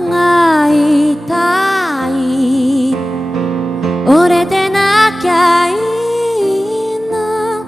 が痛い。折れてなきゃいいな。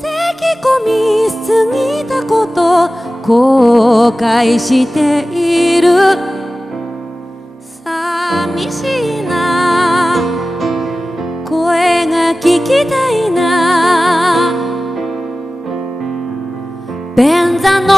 咳込みすぎたこと後悔している。寂しいな。声が聞きたいな。便座の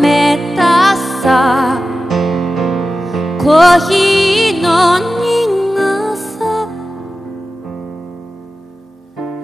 冷コーヒーの苦さ。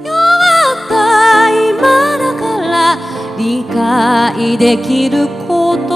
弱った今だから理解できること。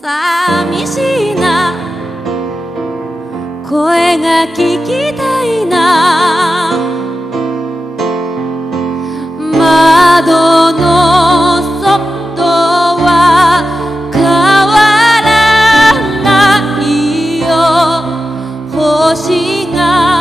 寂しいな。声が聞きたいな。ingat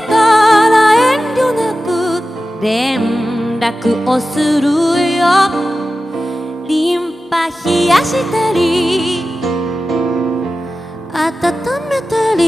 たら遠慮なく連絡をするよ。リンパ冷やしたり温めたり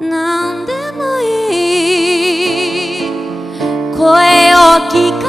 なんでもいい。声を聞か